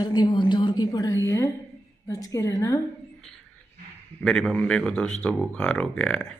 सर्दी बहुत ज़ोर की पड़ रही है। बच के रहना। मेरी मम्मी को दोस्तों बुखार हो गया है।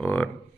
और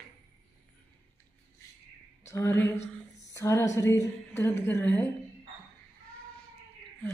सारे सारा शरीर दर्द कर रहा है।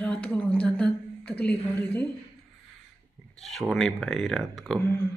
रात को बहुत ज़्यादा तकलीफ़ हो रही थी। सो नहीं पाई रात को। हम्म,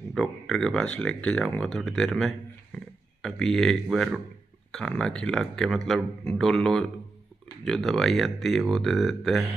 डॉक्टर के पास लेके जाऊँगा थोड़ी देर में। अभी एक बार खाना खिला के मतलब डोलो जो दवाई आती है वो दे देते हैं।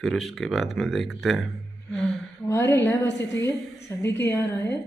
फिर उसके बाद में देखते हैं। हाँ, वायरल है वैसे तो ये सभी के यहाँ है।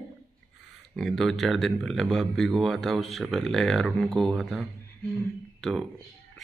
ये दो चार दिन पहले भाभी को हुआ था उससे पहले यार उनको हुआ था। हम्म, तो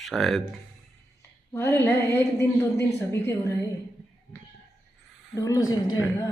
शायद वायरल है एक दिन दो दिन सभी के हो रहा है। डोलो से हो जाएगा।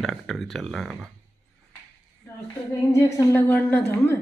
डॉक्टर के चल रहा है डॉक्टर का इंजेक्शन लगवाना था मैं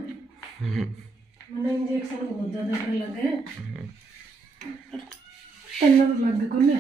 मैंने इंजेक्शन बहुत ज़्यादा डर लगे तन्ना तो लग गए कोने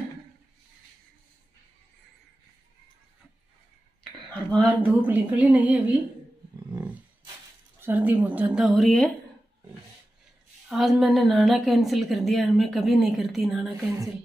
और बाहर धूप निकली नहीं है अभी। सर्दी बहुत ज़्यादा हो रही है। आज मैंने नाना कैंसिल कर दिया मैं कभी नहीं करती नाना कैंसिल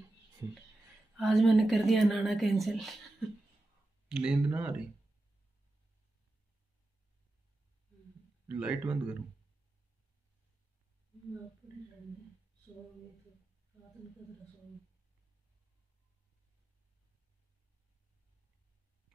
आज मैंने कर दिया नाना कैंसिल नींद ना आ रही। लाइट बंद करूँ।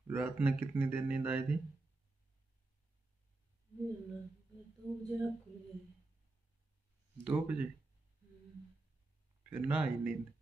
रात में कितनी देर नींद आई थी? दो बजे फिर ना आई नींद।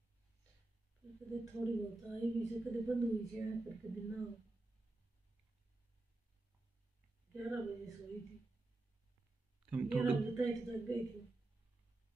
कदे थोड़ी बहुत आई भी से कदे बंद हुई से फिर कदे ना। हो ग्यारह बजे सोई थी। ग्यारह बजे तक जग गई थी।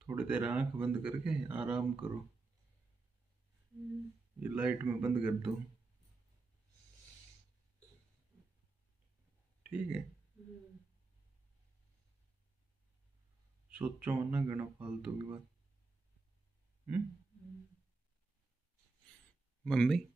थोड़ी देर आँख बंद करके आराम करो। ये लाइट में बंद कर दो। ठीक है? सोचो मत ना घना फालतू की बात। हम्म? मम्मी?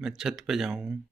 मैं छत पे जाऊँ।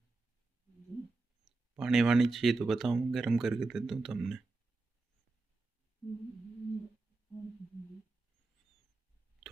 पानी वानी चाहिए तो बताऊँ गर्म करके दे दूँ तुमने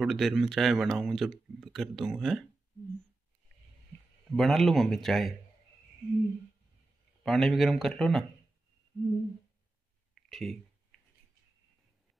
थोड़ी देर में चाय बनाऊँ जब कर दूँ है? बना लो मम्मी चाय? पानी भी गर्म कर लो ना। ठीक।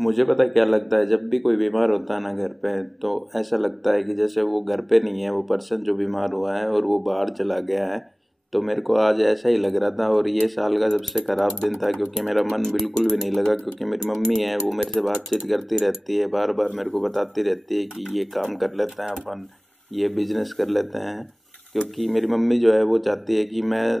मुझे पता क्या लगता है जब भी कोई बीमार होता है ना घर पे तो ऐसा लगता है कि जैसे वो घर पे नहीं है वो पर्सन जो बीमार हुआ है और वो बाहर चला गया है तो मेरे को आज ऐसा ही लग रहा था और ये साल का सबसे ख़राब दिन था क्योंकि मेरा मन बिल्कुल भी नहीं लगा क्योंकि मेरी मम्मी है, वो मेरे से बातचीत करती रहती है बार बार मेरे को बताती रहती है कि ये काम कर लेते हैं अपन, ये बिज़नेस कर लेते हैं। क्योंकि मेरी मम्मी जो है, वो चाहती है कि मैं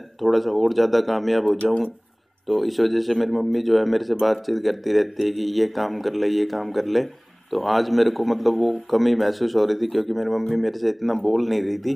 थोड़ा सा और ज़्यादा कामयाब हो जाऊँ। तो इस वजह से मेरी मम्मी जो है, मेरे से बातचीत करती रहती है कि ये काम कर ले, ये काम कर ले। तो आज मेरे को मतलब वो कमी महसूस हो रही थी क्योंकि मेरी मम्मी मेरे से इतना बोल नहीं रही थी।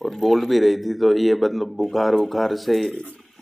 और बोल भी रही थी तो ये मतलब बुखार बुखार से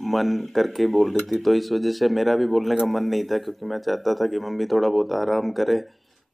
मन करके बोल रही थी। तो इस वजह से मेरा भी बोलने का मन नहीं था क्योंकि मैं चाहता था कि मम्मी थोड़ा बहुत आराम करे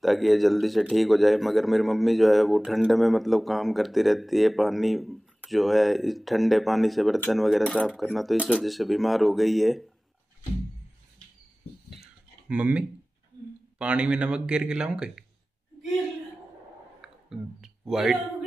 ताकि ये जल्दी से ठीक हो जाए। मगर मेरी मम्मी जो है वो ठंड में मतलब काम करती रहती है पानी जो है इस ठंडे पानी से बर्तन वगैरह साफ़ करना तो इस वजह से बीमार हो गई है। मम्मी पानी में नमक गिर के लाऊं कहीं? वाइट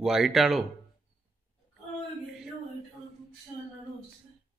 वाइट आड़ो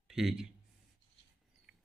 ठीक है।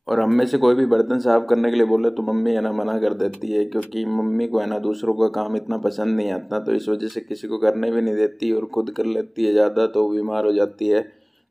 और हम में से कोई भी बर्तन साफ़ करने के लिए बोले तो मम्मी है ना मना कर देती है क्योंकि मम्मी को है ना दूसरों का काम इतना पसंद नहीं आता तो इस वजह से किसी को करने भी नहीं देती और खुद कर लेती है ज़्यादा तो बीमार हो जाती है।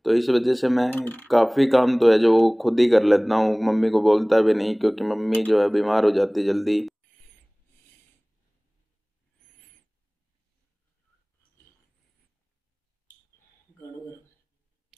तो इस वजह से मैं काफ़ी काम तो है जो वो खुद ही कर लेता हूँ मम्मी को बोलता भी नहीं क्योंकि मम्मी जो है बीमार हो जाती है जल्दी।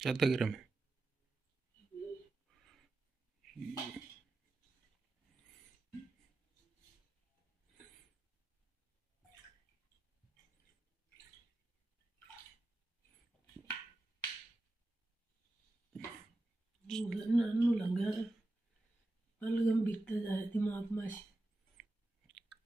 ज़्यादा गर्म है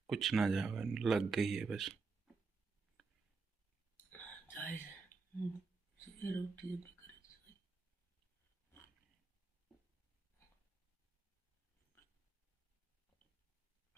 कुछ ना जावे लग गई है बस। जाए जब भी करे तो सही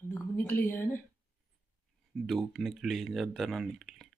धूप निकली है ना? धूप निकली ज़्यादा ना निकली।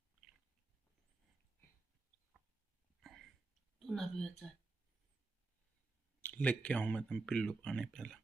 तो ना भी अच्छा लेके आऊँ मैं तुम पिल्लू पानी पहला।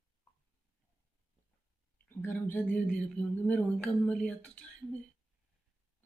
गर्म से धीरे धीरे पीऊँगी मेरे वहीं कम लिया तो चाहे मेरे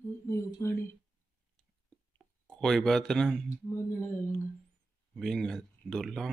में वो पानी। कोई बात ना। मानने लगा लूँगा। विंग दुल्ला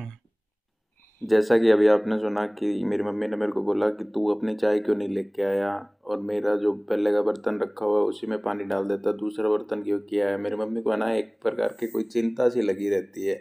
जैसा कि अभी आपने सुना कि मेरी मम्मी ने मेरे को बोला कि तू अपनी चाय क्यों नहीं लेके आया? और मेरा जो पहले का बर्तन रखा हुआ है, उसी में पानी डाल देता, दूसरा बर्तन क्यों किया है? मेरी मम्मी को है ना, एक प्रकार की कोई चिंता सी लगी रहती है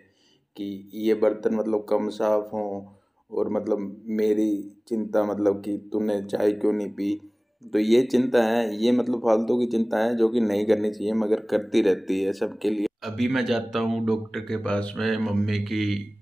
कि ये बर्तन मतलब कम साफ़ हों और मतलब मेरी चिंता मतलब कि तूने चाय क्यों नहीं पी? तो ये चिंता है, ये मतलब फालतू की चिंता है जो कि नहीं करनी चाहिए, मगर करती रहती है सबके लिए। अभी मैं जाता हूँ डॉक्टर के पास में, मम्मी की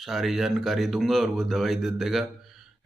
सारी जानकारी दूँगा और वो दवाई दे देगा।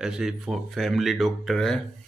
ऐसे फैमिली डॉक्टर है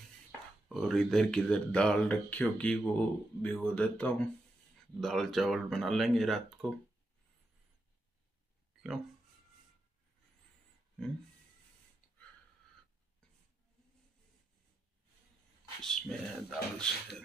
और इधर किधर दाल रखी होगी, वो भिगो देता हूँ। दाल चावल बना लेंगे रात को। क्यों? हम्म? इसमें दाल से,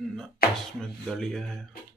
ना, इसमें दलिया है।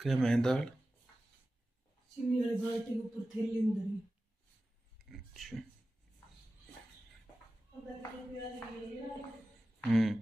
क्या मैं दाल चीनी वाली बाल्टी के ऊपर थैली में धरी अच्छा। हम्म।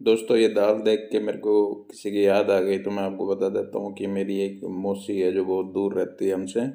दोस्तों ये दाल देख के मेरे को किसी की याद आ गई तो मैं आपको बता देता हूँ कि मेरी एक मौसी है जो बहुत दूर रहती है हमसे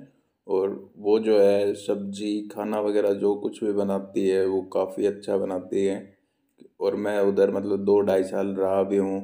और वो जो है सब्ज़ी खाना वगैरह जो कुछ भी बनाती है वो काफ़ी अच्छा बनाती है। और मैं उधर मतलब दो ढाई साल रहा भी हूँ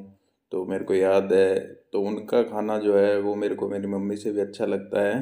तो मेरे को याद है तो उनका खाना जो है वो मेरे को मेरी मम्मी से भी अच्छा लगता है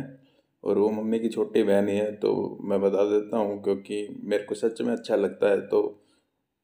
और वो मम्मी की छोटी बहन ही है तो मैं बता देता हूँ क्योंकि मेरे को सच में अच्छा लगता है तो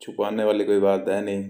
छुपाने वाली कोई बात है नहीं।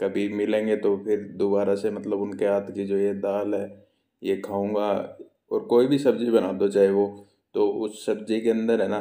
कभी मिलेंगे तो फिर दोबारा से मतलब उनके हाथ की जो ये दाल है, ये खाऊँगा और कोई भी सब्ज़ी बना दो, चाहे वो तो उस सब्ज़ी के अंदर है ना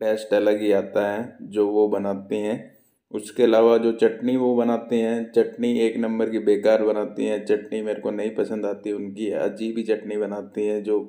टेस्ट अलग ही आता है जो वो बनाती हैं। उसके अलावा जो चटनी वो बनाती हैं चटनी एक नंबर की बेकार बनाती हैं चटनी मेरे को नहीं पसंद आती उनकी अजीब ही चटनी बनाती हैं जो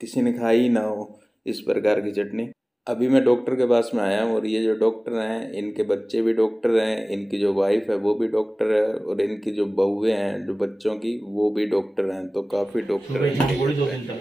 किसी ने खाई ही ना हो इस प्रकार की चटनी। अभी मैं डॉक्टर के पास में आया हूँ और ये जो डॉक्टर हैं इनके बच्चे भी डॉक्टर हैं इनकी जो वाइफ है वो भी डॉक्टर है और इनकी जो बहुएँ हैं जो बच्चों की वो भी डॉक्टर हैं तो काफ़ी डॉक्टर हैं।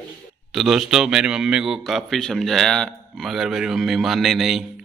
तो दोस्तों मेरी मम्मी को काफ़ी समझाया मगर मेरी मम्मी माने नहीं।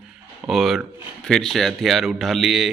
और फिर से हथियार उठा लिए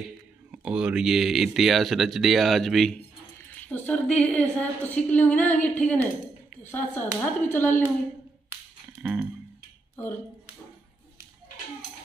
और ये इतिहास रच दिया आज भी। तो सर्दी ऐसा तो सीख लूँगी ना आगे ठीक है ना? तो साथ साथ हाथ भी चला लूँगी। हम्म, और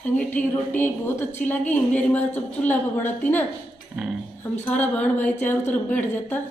अंगीठी की रोटी बहुत अच्छी लगी मेरी माँ जब चूल्हा पर बनाती ना। हम्म, हम सारा बाण भाई चारों तरफ़ बैठ जाता।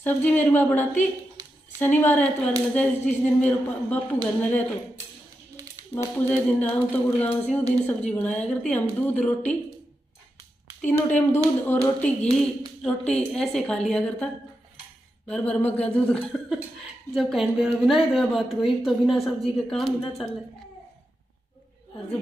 सब्ज़ी मेरी माँ बनाती शनिवार न जाए जिस दिन मेरे बापू घर न रहे तो। बापू जिस दिन आऊँ तो गुड़गांव से दिन सब्ज़ी बनाया करती, हम दूध, रोटी। तीनों टाइम दूध और रोटी, घी, रोटी, ऐसे खा लिया करता। भर भर दूध का। जब कहीं पे बिना ही तो बात कोई तो बिना सब्ज़ी के काम ही ना चल रहे और जब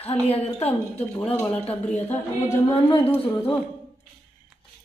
खा लिया करता, हम जब भोला भोला टबरिया था, वो जमाना ही दूसरो तो।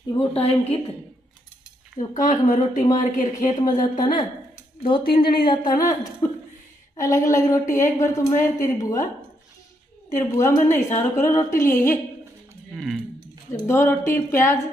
वो टाइम कित जब कांख में रोटी मार के खेत में जाता ना, दो तीन जनी जाता ना तो अलग अलग रोटी एक बार तो मैं तेरी बुआ तेरी बुआ में नहीं इशारो करो रोटी लिए ये हम्म, जब दो रोटी प्याज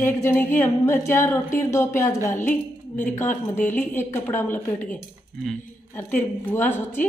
एक जने की मैं चार रोटी दो प्याज डाल ली मेरी कांख में दे ली एक कपड़ा में लपेट के। हम्म, और तेरी बुआ सोची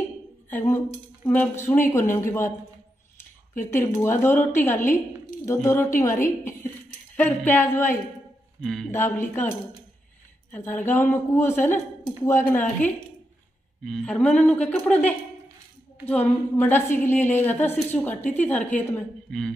मैं सुनी को नहीं उनकी बात। फिर तेरी बुआ दो रोटी खा ली दो दो रोटी मारी फिर प्याज वाई हम्म, दाब ली कांख में। और थारे गाँव में कुओं से ना कुआ के नहा के हम्म, और मैंने उनके कपड़े दे। जो हम मडासी के लिए ले गया था सिरसू काटी थी थारे खेत में। हम्म,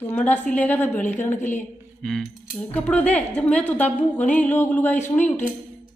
तो मडासी ले गया था भेड़ी करने के लिए। हम्म, तो कपड़ों दे जब मैं तो दाबू घनी लोग लुगाई सुनी उठे।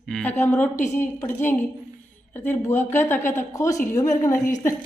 ताकि हम रोटी सी पड़ जाएँगी। अरे तेरी बुआ कहता कहता खोस ही लियो मेरे को नजीज तक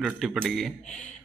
रोटी पड़ गई।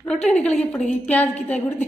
रोटी निकल के पड़ गई प्याज की तरह गुड़ती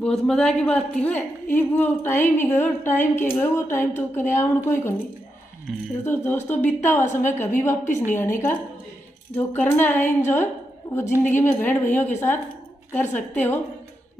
बहुत मज़ा की बात थी वे ये वो टाइम ही गयो टाइम के गयो वो टाइम तो करे आउन कोई कोनी ये तो दोस्तों बीतता हुआ समय कभी वापस नहीं आने का। जो करना है इंजॉय वो ज़िंदगी में बहन भाइयों के साथ कर सकते हो।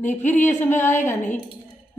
नहीं फिर ये समय आएगा नहीं।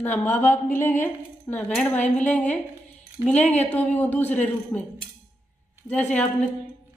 ना माँ बाप मिलेंगे ना बहन भाई मिलेंगे। मिलेंगे तो भी वो दूसरे रूप में। जैसे आपने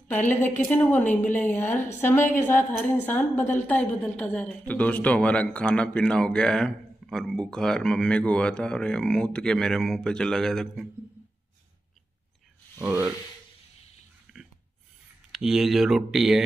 पहले देखे थे ना वो नहीं मिलेंगे हर समय के साथ हर इंसान बदलता ही बदलता जा रहा है। तो दोस्तों हमारा खाना पीना हो गया है और बुखार मम्मी को हुआ था और ये मूत के मेरे मुँह पे चला गया देखो। और ये जो रोटी है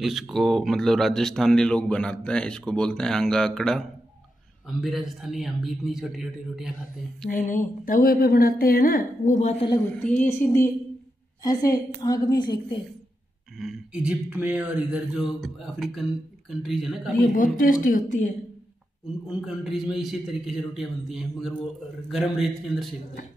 इसको मतलब राजस्थानी लोग बनाते हैं इसको बोलते हैं अंगा अकड़ा हम भी राजस्थानी हम भी इतनी छोटी छोटी रोटियाँ खाते हैं। नहीं नहीं तवे पे बनाते हैं ना वो बात अलग होती है ये सीधी ऐसे आग में ही सेकते हम्म, इजिप्ट में और इधर जो अफ्रीकन कंट्रीज़ है ना ये बहुत टेस्टी होती है। उन उन कंट्रीज़ में इसी तरीके से रोटियाँ बनती हैं मगर वो गर्म रेत के अंदर सेकते हैं।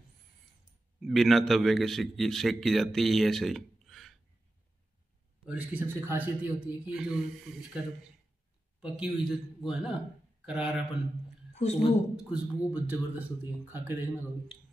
बिना तवे के सेकी सेक की जाती है ऐसे ही। और इसकी सबसे खासियत ये होती है कि जो इसका जो पकी हुई जो वो है ना करारापन खुशबू। खुशबू बहुत ज़बरदस्त होती है खा के देखना कभी।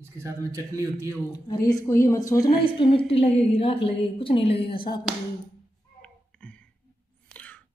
इसके साथ में चटनी होती है वो। अरे इसको ये मत सोचना इस पे मिट्टी लगेगी राख लगेगी कुछ नहीं लगेगा साफ़ हो जाएगी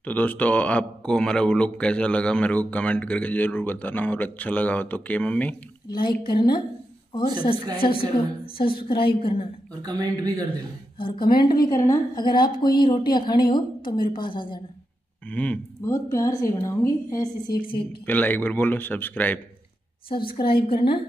तो दोस्तों आपको हमारा वो लोग कैसा लगा मेरे को कमेंट करके ज़रूर बताना और अच्छा लगा हो तो के मम्मी? लाइक करना और सब्सक्राइब सब्सक्राइब करना। और कमेंट भी कर देना। और कमेंट भी करना। अगर आपको ये रोटियाँ खानी हो तो मेरे पास आ जाना। हम्म। बहुत प्यार से बनाऊँगी ऐसे सेक सेक पहला एक बार बोलो सब्सक्राइब सब्सक्राइब करना।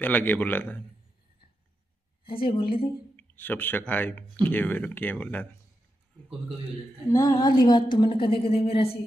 पहला क्या बोला था। ऐसे बोल रही थी सखाई के वेर के बोला था। कभी कभी हो जाता है। ना आधी बात तो मैंने कदे कदे मेरा सी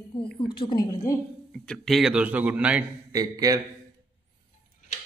चुक निकल जाए तो ठीक है दोस्तों गुड नाइट टेक केयर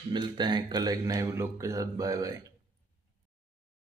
मिलते हैं कल एक नए ब्लॉग के साथ बाय बाय